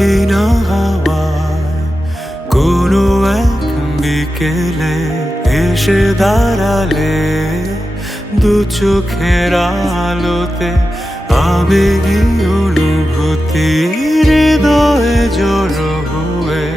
দক্ষিণ হাওয়ায় কোনো এক বিকেলে এসে দাঁড়ালে দু চোখের আলোতে আবেগী অনুভূতি হৃদয়ে জড়ো হয়ে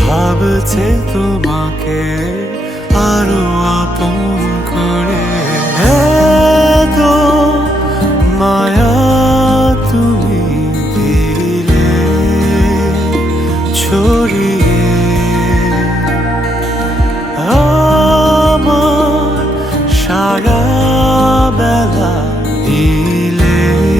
ভাবছে তোমাকে আরও আপন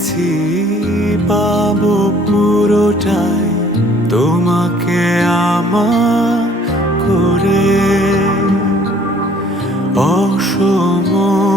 ভেবেছি পাবো পুরোটাই। তোমাকে আমার করে। অসময়ে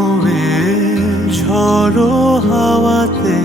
ঝড়ো হাওয়াতে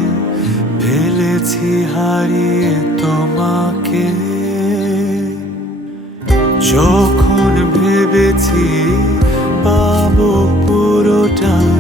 ফেলেছি, হারিয়ে তোমাকে। যখন ভেবেছি পাবো পুরোটাই,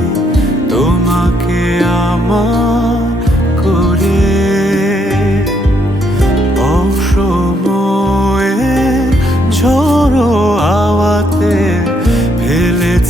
তোমাকে আমার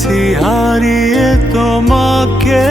ফেলেছি হারিয়ে তোমাকে।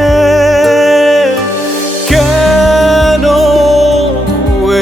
কেন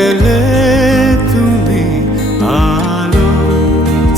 এলে তুমি আলো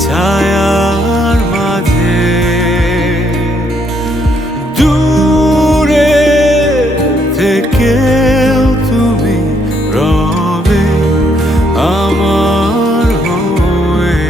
ছায়ার মাঝে? দূরে থেকেও তুমি রবে আমার হয়ে।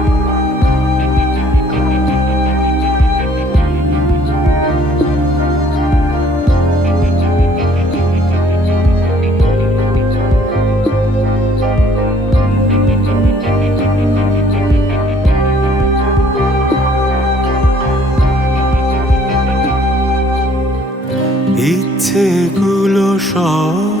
ইচ্ছেগুলো সব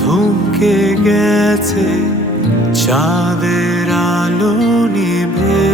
থমকে গেছে, চাঁদের আলো নিভে।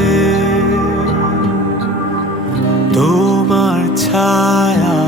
তোমার ছায়া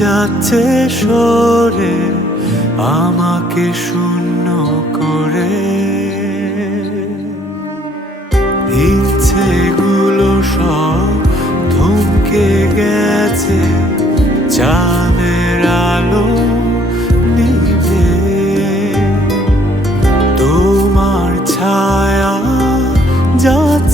যাচ্ছে সরে, আমাকে শূন্য করে। ইচ্ছেগুলো সব থমকে গেছে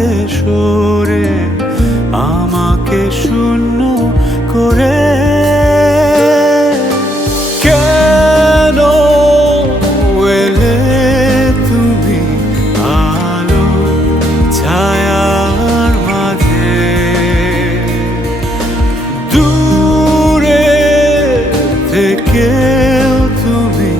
সরে